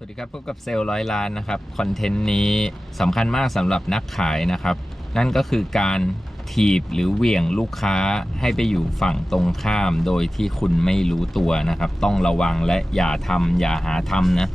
สวัสดีครับพบกับเซลล์ร้อยล้านนะครับคอนเทนต์นี้สำคัญมากสำหรับนักขายนะครับ นั่นก็คือการถีบหรือเหวี่ยงลูกค้าให้ไปอยู่ฝั่งตรงข้าม โดยที่คุณไม่รู้ตัวนะครับ ต้องระวังและอย่าทำอย่าหาทำนะ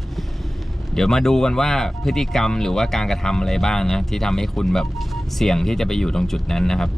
เดี๋ยวมาดูกันว่าพฤติกรรมหรือว่าการกระทำอะไรบ้างนะที่ทำให้คุณแบบเสี่ยงที่จะไปอยู่ตรงจุดนั้นนะครับ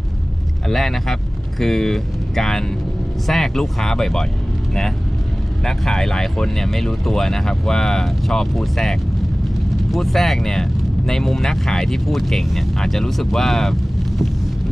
อันแรกนะครับคือการแทรกลูกค้าบ่อยๆนะ นักขายหลายคนเนี่ยไม่รู้ตัวนะครับว่าชอบพูดแทรก พูดแทรกเนี่ย ในมุมนักขายที่พูดเก่งเนี่ย อาจจะรู้สึกว่า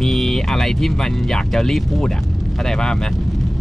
มีอะไรที่มันอยากจะรีบพูดอะ่ะเข้าใจภาพไหม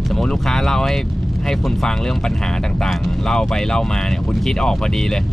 สมมติลูกค้าเล่าให้ให้คุณฟังเรื่องปัญหาต่างๆ เล่าไปเล่ามาเนี่ย คุณคิดออกพอดีเลย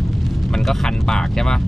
มันก็คันปากใช่ปะ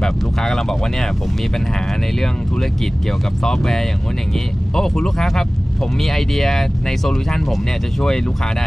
แบบลูกค้ากำลังบอกว่าเนี่ย ผมมีปัญหาในเรื่องธุรกิจเกี่ยวกับซอฟต์แวร์อย่างงู้นอย่างนี้ โอ้คุณลูกค้าครับ ผมมีไอเดียในโซลูชันผมเนี่ยจะช่วยลูกค้าได้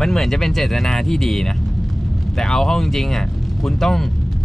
มันเหมือนจะเป็นเจตนาที่ดีนะ แต่เอาเข้าจริงๆอะ คุณต้อง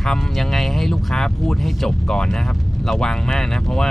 ทำยังไงให้ลูกค้าพูดให้จบก่อนนะครับ ระวังมากนะ เพราะว่า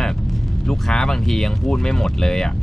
ลูกค้าบางทียังพูดไม่หมดเลยอะ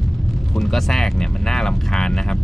คุณก็แทรกเนี่ยมันน่าลำคาญนะครับ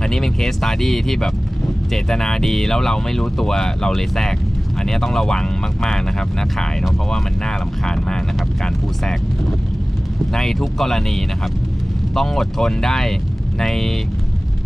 อันนี้เป็นเคสตัดดี้ที่แบบเจตนาดีแล้วเราไม่รู้ตัวเราเลยแทรก อันนี้ต้องระวังมาก ๆนะครับนะขายเนาะเพราะว่ามันน่าลำคาญมากนะครับ การพูดแทรกในทุกกรณีนะครับ ต้องอดทนได้ใน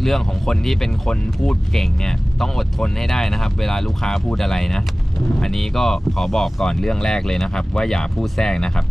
เรื่องของคนที่เป็นคนพูดเก่งเนี่ย ต้องอดทนให้ได้นะครับ เวลาลูกค้าพูดอะไรนะ อันนี้ก็ขอบอกก่อนเรื่องแรกเลยนะครับ ว่าอย่าพูดแทรกนะครับ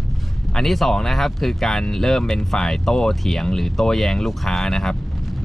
อันที่สองนะครับคือการเริ่มเป็นฝ่ายโต้เถียง หรือโต้แย้งลูกค้านะครับ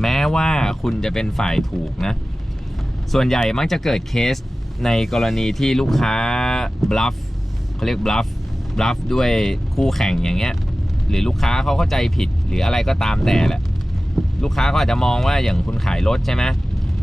แม้ว่าคุณจะเป็นฝ่ายถูกนะ ส่วนใหญ่มักจะเกิดเคสในกรณีที่ลูกค้า bluff เขาเรียก bluff bluff ด้วยคู่แข่งอย่างเงี้ย หรือลูกค้าเขาเข้าใจผิดหรืออะไรก็ตามแต่แหละ ลูกค้าก็อาจจะมองว่าอย่างคุณขายรถใช่ไหม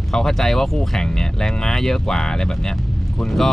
เขาเข้าใจว่าคู่แข่งเนี่ยแรงม้าเยอะกว่าอะไรแบบเนี้ย คุณก็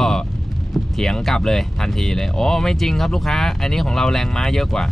เถียงกลับเลยทันทีเลยโอ้ไม่จริงครับลูกค้า อันนี้ของเราแรงม้าเยอะกว่า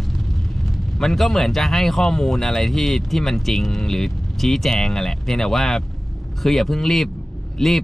มันก็เหมือนจะให้ข้อมูลอะไรที่ที่มันจริงหรือชี้แจงอะแหละเพียงแต่ว่าคืออย่าเพิ่งรีบรีบ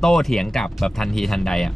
โต้เถียงกลับแบบทันทีทันใดอะ่ะ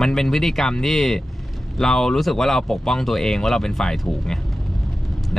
มันเป็นพฤติกรรมที่เรารู้สึกว่าเราปกป้องตัวเองว่าเราเป็นฝ่ายถูกไง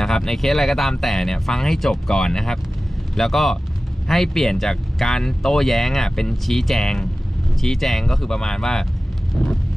นะครับ ในเคสอะไรก็ตามแต่เนี่ยฟังให้จบก่อนนะครับ แล้วก็ให้เปลี่ยนจากการโต้แย้งอะเป็นชี้แจง ชี้แจงก็คือประมาณว่า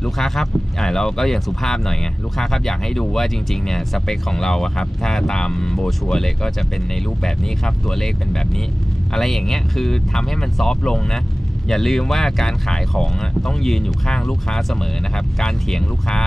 ลูกค้าครับอ่าเราก็อย่างสุภาพหน่อยไงลูกค้าครับอยากให้ดูว่าจริงๆเนี่ยสเปคของเราอะครับถ้าตามโบชัวเลยก็จะเป็นในรูปแบบนี้ครับ ตัวเลขเป็นแบบนี้ อะไรอย่างเงี้ยคือทำให้มันซอฟต์ลงนะอย่าลืมว่าการขายของอะต้องยืนอยู่ข้างลูกค้าเสมอนะครับ การเถียงลูกค้า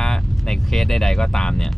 ในเคสใด ๆ ก็ตามเนี่ย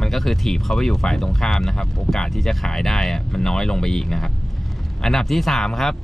มันก็คือถีบเขาไปอยู่ฝ่ายตรงข้ามนะครับ โอกาสที่จะขายได้อะมันน้อยลงไปอีกนะครับ อันดับที่สามครับ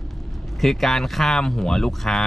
คือการข้ามหัวลูกค้า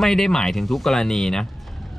ไม่ได้หมายถึงทุกกรณีนะ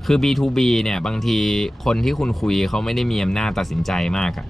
คือ B2B เนี่ยบางทีคนที่คุณคุยเขาไม่ได้มีอำนาจตัดสินใจมากอะ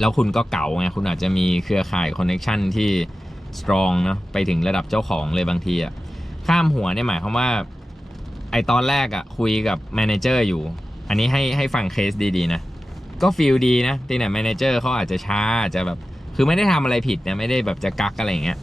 แล้วคุณก็เก่าไงคุณอาจจะมีเครือข่ายคอนเน t ชันที่ strong เนอะไปถึงระดับเจ้าของเลยบางทีอะข้ามหัวเนี่ยหมายความว่าไอตอนแรกอะคุยกับแมเนเจอร์อยู่ อันนี้ให้ให้ฟังเคสดีๆนะ ก็ฟีลดีนะทีเนี่ยแมเนเจอร์เขาอาจจะช้าอาจจะแบบ คือไม่ได้ทำอะไรผิดนะไม่ได้แบบจะกักอะไรอย่างเงี้ย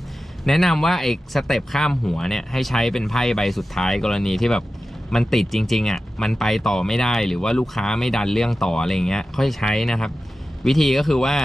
แนะนำว่าไอ้สเต็ปข้ามหัวเนี่ยให้ใช้เป็นไพ่ใบสุดท้ายกรณีที่แบบมันติดจริงๆอะ่ะมันไปต่อไม่ได้หรือว่าลูกค้าไม่ดันเรื่องต่ออะไรอย่างเงี้ยค่อยใช้นะครับ วิธีก็คือว่า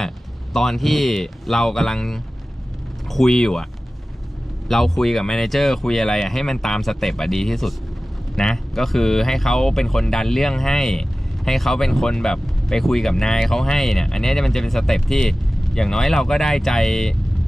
ตอนที่เรากำลังคุยอยู่อะเราคุยกับแมเนเจอร์คุยอะไรอะให้มันตามสเต็ปอะดีที่สุด นะ ก็คือให้เขาเป็นคนดันเรื่องให้ ให้เขาเป็นคนแบบไปคุยกับนายเขาให้เนี่ยอันนี้จะมันจะเป็นสเต็ปที่อย่างน้อยเราก็ได้ใจ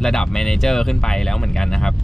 ระดับแมเนเจอร์ขึ้นไปแล้วเหมือนกันนะครับ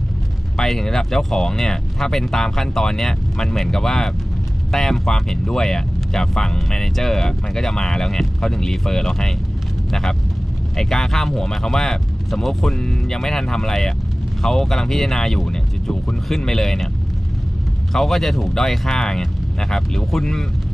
ไปถึงระดับเจ้าของเนี่ย ถ้าเป็นตามขั้นตอนเนี้ยมันเหมือนกับว่าแต้มความเห็นด้วยอะจากฝั่งแมเนเจอร์มันก็จะมาแล้วไงเขาถึงรีเฟอร์เราให้นะครับไอการข้ามหัวหมายความว่า สมมติคุณยังไม่ทันทำอะไรอะเขากำลังพิจารณาอยู่เนี่ยจู่ๆคุณขึ้นไปเลยเนี่ย เขาก็จะถูกด้อยค่าไงนะครับ หรือคุณ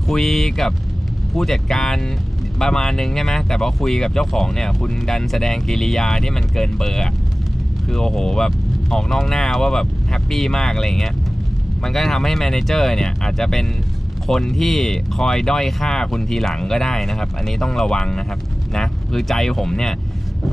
คุยกับผู้จัดการประมาณนึงใช่ไหมแต่พอคุยกับเจ้าของเนี่ย คุณดันแสดงกิริยาที่มันเกินเบอร์คือโอ้โหแบบออกนอกหน้าว่าแบบแฮปปี้มากอะไรเงี้ยมันก็ทำให้แมเนเจอร์เนี่ยอาจจะเป็นคนที่คอยด้อยค่าคุณทีหลังก็ได้นะครับ อันนี้ต้องระวังนะครับนะคือใจผมเนี่ย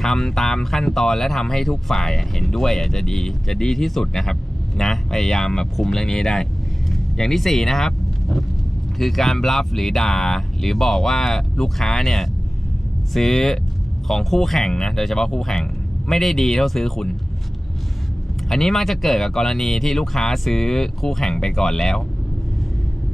ทำตามขั้นตอนและทำให้ทุกฝ่ายเห็นด้วยจะดีจะดีที่สุดนะครับ นะพยายามแบบคุมเรื่องนี้ได้ อย่างที่สี่นะครับ คือการบลัฟหรือด่า หรือบอกว่าลูกค้าเนี่ยซื้อของคู่แข่งนะโดยเฉพาะคู่แข่งไม่ได้ดีเท่าซื้อคุณ อันนี้มักจะเกิดกับกรณีที่ลูกค้าซื้อคู่แข่งไปก่อนแล้ว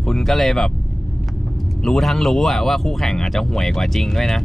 คุณก็เลยแบบรู้ทั้งรู้อะว่าคู่แข่งอาจจะห่วยกว่าจริงด้วยนะ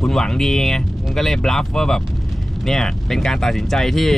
คุณหวังดีไงคุณก็เลยบลัฟว่าแบบเนี่ยเป็นการตัดสินใจที่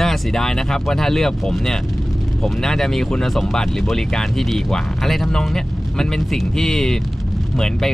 น่าเสียดายนะครับ ว่าถ้าเลือกผมเนี่ย ผมน่าจะมีคุณสมบัติหรือบริการที่ดีกว่า อะไรทำนองเนี้ยมันเป็นสิ่งที่เหมือนไป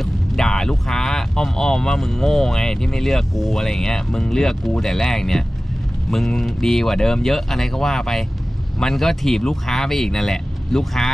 ด่าลูกค้าอ้อมๆว่ามึงโง่ไงที่ไม่เลือกกูอะไรเงี้ยมึงเลือกกูแต่แรกเนี่ย มึงดีกว่าเดิมเยอะอะไรก็ว่าไป มันก็ถีบลูกค้าไปอีกนั่นแหละ ลูกค้า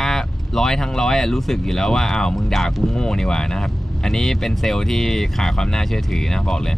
ร้อยทั้งร้อยอะรู้สึกอยู่แล้วว่าอ้าวมึงด่ากูโง่นี่หว่านะครับ อันนี้เป็นเซลล์ที่ขาดความน่าเชื่อถือนะบอกเลย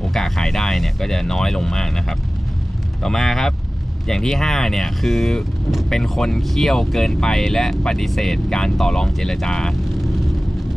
โอกาสขายได้เนี่ยก็จะน้อยลงมากนะครับ ต่อมาครับ อย่างที่ 5 เนี่ย คือเป็นคนเคี่ยวเกินไปและปฏิเสธการต่อรองเจรจา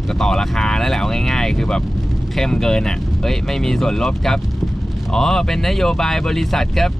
จะต่อราคานั่นแหละเอาง่าย ๆ คือแบบเข้มเกินอะเฮ้ยไม่มีส่วนลดครับ อ๋อ เป็นนโยบายบริษัทครับ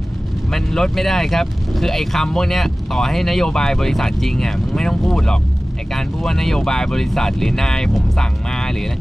มันลดไม่ได้ครับ คือไอ้คำพวกเนี้ยต่อให้นโยบายบริษัทจริงอะมึงไม่ต้องพูดหรอกไอ้การพูดว่านโยบายบริษัทหรือนายผมสั่งมาหรืออะไร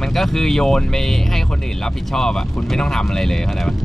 มันก็คือโยนไปให้คนอื่นรับผิดชอบอะคุณไม่ต้องทำอะไรเลยเข้าใจปะ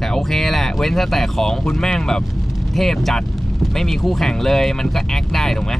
แต่โอเคแหละ เว้นแต่ของคุณแม่งแบบเทพจัดไม่มีคู่แข่งเลย มันก็แอคได้ถูกไหม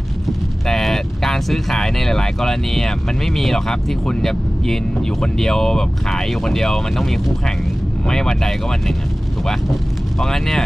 แต่การซื้อขายในหลาย ๆ กรณีมันไม่มีหรอกครับที่คุณจะยืนอยู่คนเดียวแบบขายอยู่คนเดียว มันต้องมีคู่แข่งไม่วันใดก็วันหนึ่งอะถูกปะเพราะงั้นเนี่ย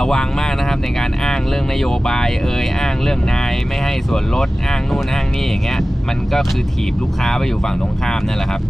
ระวังมากนะครับในการอ้างเรื่องนโยบายเอ่ยอ้างเรื่องนายไม่ให้ส่วนลดอ้างนู่นอ้างนี่อย่างเงี้ยมันก็คือถีบลูกค้าไปอยู่ฝั่งตรงข้ามนั่นแหละครับ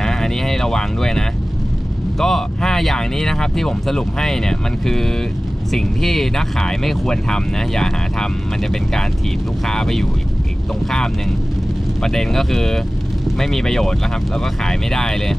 นะอันนี้ให้ระวังด้วยนะ ก็ 5 อย่างนี้นะครับที่ผมสรุปให้เนี่ยมันคือสิ่งที่นักขายไม่ควรทำนะ อย่าหาทำมันจะเป็นการถีบลูกค้าไปอยู่อีกตรงข้ามหนึ่งประเด็นก็คือไม่มีประโยชน์แล้วครับ แล้วก็ขายไม่ได้เลย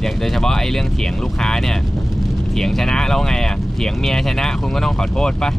อย่างโดยเฉพาะไอ้เรื่องเถียงลูกค้าเนี่ยเถียงชนะแล้วไงอะเถียงเมียชนะ คุณก็ต้องขอโทษปะ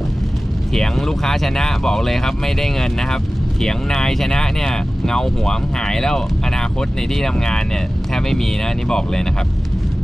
เถียงลูกค้าชนะบอกเลยครับ ไม่ได้เงินนะครับ เถียงนายชนะเนี่ยเงาหัวหายแล้วอนาคตในที่ทำงานเนี่ยแทบไม่มีนะนี่บอกเลยนะครับ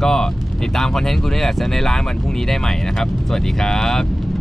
ก็ติดตามคอนเทนต์กูด้วยแหละในร้านวันพรุ่งนี้ได้ใหม่นะครับ สวัสดีครับ